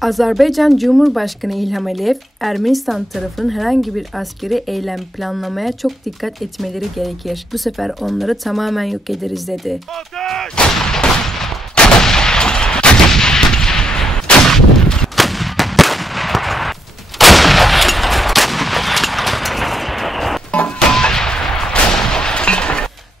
Azerbaycan Cumhurbaşkanı İlham Aliyev, Ermenistan tarafının herhangi bir askeri eylem planlamaya çok dikkat etmeleri gerekir. Bu sefer onları tamamen yok ederiz dedi. Ateş!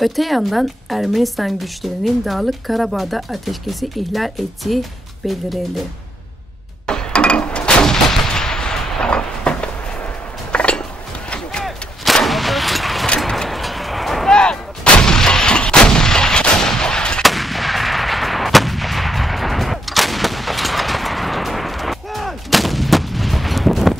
Öte yandan Ermenistan güçlerinin Dağlık Karabağ'da ateşkesi ihlal ettiği belirtildi.